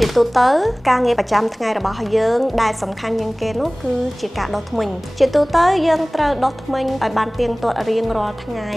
ទូទៅការងារប្រចាំថ្ងៃរបស់យើង ដែលសំខាន់ជាងគេនោះគឺជាការដុសធ្មេញជាទូទៅយើងត្រូវដុសធ្មេញឲ្យបានទៀងទាត់រៀងរាល់ថ្ងៃ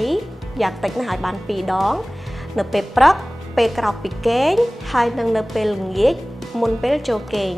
យ៉ាងតិចណាស់ឲ្យបាន2ដង នៅពេលព្រឹកពេលក្រោកពីគេងហើយនិងនៅពេលល្ងាចមុនពេលចូលគេង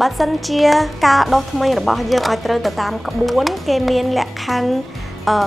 បើសិនជាការដុសធ្មេញរបស់យើងឲ្យត្រូវទៅតាមក្បួន គេមានលក្ខខណ្ឌ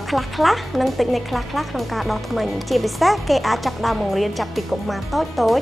ខ្លះខ្លះនិងតិចនិចខ្លះខ្លះក្នុងការដោះធ្មេញជាពិសេសគេអាចចាប់ដើមបង្រៀនចាប់ពីកុមារតូចតូច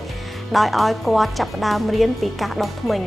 ដោយឲ្យគាត់ចាប់ដើមរៀនពីការដោះធ្មេញ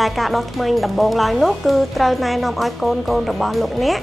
ដែលការដោះធ្មេញដំបូងឡើយនោះគឺត្រូវណែនាំឲ្យកូនកូនរបស់លោកអ្នក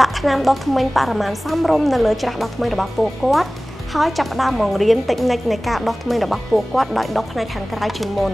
ដាក់ថ្នាំដោះធ្មេញបរិមាណសមរម្យនៅលើច្រាសដោះធ្មេញរបស់ពួកគាត់ហើយចាប់ផ្ដើមបង្រៀនតិចនិចនៃការដោះធ្មេញរបស់ពួកគាត់ដោយដោះផ្នែកខាងក្រៅជាមុន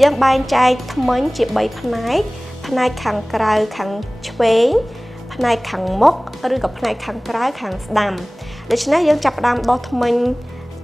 យើងបែងចែកធ្មេញជា3ផ្នែកផ្នែកខាងក្រៅខាងឆ្វេងផ្នែកខាងមុខឬក៏ផ្នែកខាងក្រៅខាងស្ដាំដូច្នេះយើងចាប់ផ្ដើមដោះធ្មេញ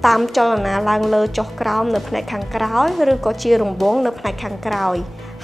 តាមចលនាឡើងលើចុះក្រោមនៅផ្នែកខាងក្រោយឬក៏ជារង្វង់នៅផ្នែកខាងក្រោយ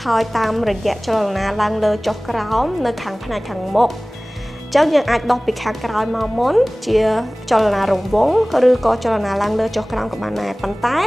ហើយតាមរយៈចលនាឡើងលើចុះក្រោមនៅខាងផ្នែកខាងមុខចឹងយើងអាចដោះពីខាងក្រោយមកមុន ជាចលនារង្វង់ឬក៏ចលនាឡើងលើចុះក្រោមក៏បានដែរប៉ុន្តែ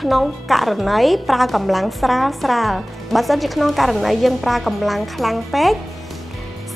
ក្នុងករណីប្រើកម្លាំងស្រាលស្រាលបើសិនជាក្នុងករណីយើងប្រើកម្លាំងខ្លាំងពេក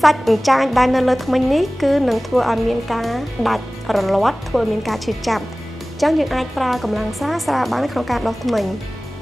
សាច់អញ្ចាញដែលនៅលើធ្មេញនេះគឺនឹងធ្វើឲ្យមានការដាច់រលាត់ធ្វើឲ្យមានការឈឺចាប់អញ្ចឹងយើងអាចប្រើកម្លាំងស្រាលស្រាលបានក្នុងការដោះធ្មេញ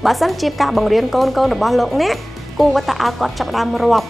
បើសិនជាការបង្រៀនកូនកូនរបស់លោកអ្នកគួរតែឲ្យគាត់ចាប់ដើមរាប់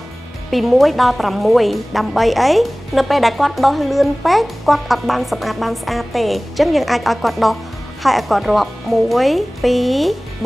ពី1ដល់6ដើម្បីអីនៅពេលដែលគាត់ដោះលឿនពេកគាត់អត់បានសម្អាតបានស្អាតទេអញ្ចឹងយើងអាចឲ្យគាត់ដោះហើយឲ្យគាត់រាប់1 2 3 4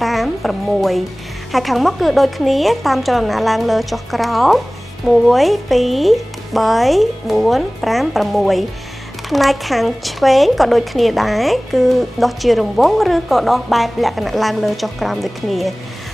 5 6ហើយខាងមុខគឺដូចគ្នាតាមចលនាឡើងលើចុះក្រោម1 2 3 4 5 6 ផ្នែកខាងឆ្វេងក៏ដូចគ្នាដែរគឺដោះជារង្វង់ឬក៏ដោះបែបលក្ខណៈឡើងលើចុះក្រោមដូចគ្នា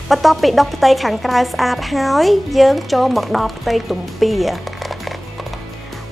បន្ទាប់ពីដោះផ្ទៃខាងក្រៅស្អាតហើយ យើងចូលមកដល់ផ្ទៃទំពា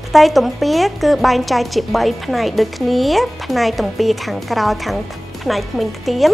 ផ្ទៃទំពាគឺបែងចែកជា3ផ្នែកដូចគ្នា ផ្នែកទំពាខាងក្រោយខាងផ្នែកធ្មេញផ្គាម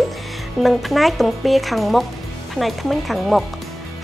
និងផ្នែកទំពាខាងមុខផ្នែកធ្មេញខាងមុខ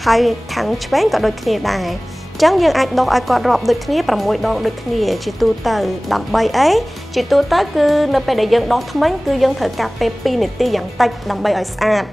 ហើយខាងឆ្វេងក៏ដូចគ្នាដែរ ចឹងយើងអាចដកឲ្យគាត់រាប់ដូចគ្នា6ដងដូចគ្នាជាទូទៅដើម្បីអីជាទូទៅគឺនៅពេលដែលយើងដោះថ្មិញគឺយើងត្រូវការពេល2នាទីយ៉ាងតិចដើម្បីឲ្យស្អាត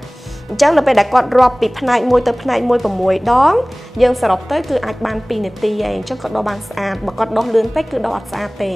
អញ្ចឹងនៅពេលដែលគាត់រាប់ពីផ្នែកមួយទៅផ្នែកមួយ6ដងយើងសរុបទៅគឺអាចបាន2នាទីឯងអញ្ចឹងគាត់ដោះបានស្អាតបើគាត់ដោះលឿនពេកគឺដោះអត់ស្អាតទេ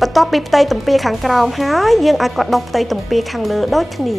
បន្ទាប់ពីផ្ទៃទំពាខាងក្រោមហើយយើងឲ្យគាត់ដោះផ្ទៃទំពាខាងលើដូចគ្នា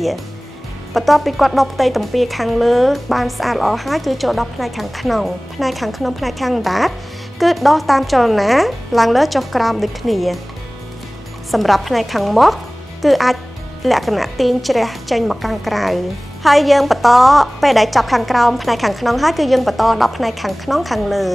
បន្ទាប់ពីគាត់ដោះផ្ទៃទំពាខាងលើបានស្អាតល្អហើយគឺចូលដោះផ្នែកខាងក្នុងផ្នែកខាងក្នុងផ្នែកខាងដាតគឺដោះតាមចលនាឡើងលើចុះក្រោមដូចគ្នា សម្រាប់ផ្នែកខាងមុខគឺអាចលក្ខណៈទាញជ្រះចេញមកខាងក្រៅហើយយើងបន្តពេលដែលចាប់ខាងក្រោមផ្នែកខាងក្នុងហើយគឺយើងបន្តដល់ផ្នែកខាងក្នុងខាងលើ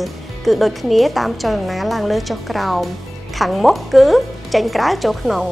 គឺដូចគ្នាតាមចលនាឡើងលើចុះក្រោមខាងមុខគឺចេញក្រៅចូលក្នុង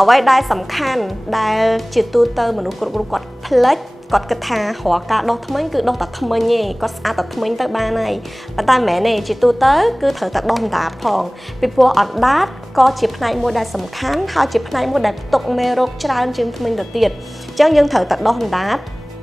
អ្វីដែលសំខាន់ដែល ជាទូទៅមនុស្សគ្រប់រូបគាត់ផ្លិចគាត់គិតថារាល់ការដោះធ្មេញគឺដោះតែធ្មេញទេគាត់ស្អាតតែធ្មេញទៅបានហើយប៉ុន្តែមិនមែនទេជាទូទៅគឺត្រូវតែដោះអណ្ដាតផងពីព្រោះអណ្ដាតក៏ជាផ្នែកមួយដែលសំខាន់ហើយជាផ្នែកមួយដែលផ្ទុកមេរោគច្រើនជាងធ្មេញទៅទៀតអញ្ចឹងយើងត្រូវតែដោះអណ្ដាត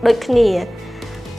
ដូចគ្នា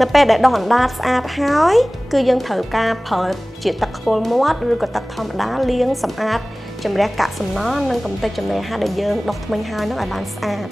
នៅពេលដែលដោះអណ្ដាតស្អាតហើយ គឺយើងត្រូវការប្រើជាទឹកខ្ពុលមាត់ឬក៏ទឹកធម្មតាលាងសម្អាត ជំរះកាកសំណល់និងកម្ទេចចំណីអាហារដែលយើងដុសធ្មេញហើយនោះឲ្យបានស្អាត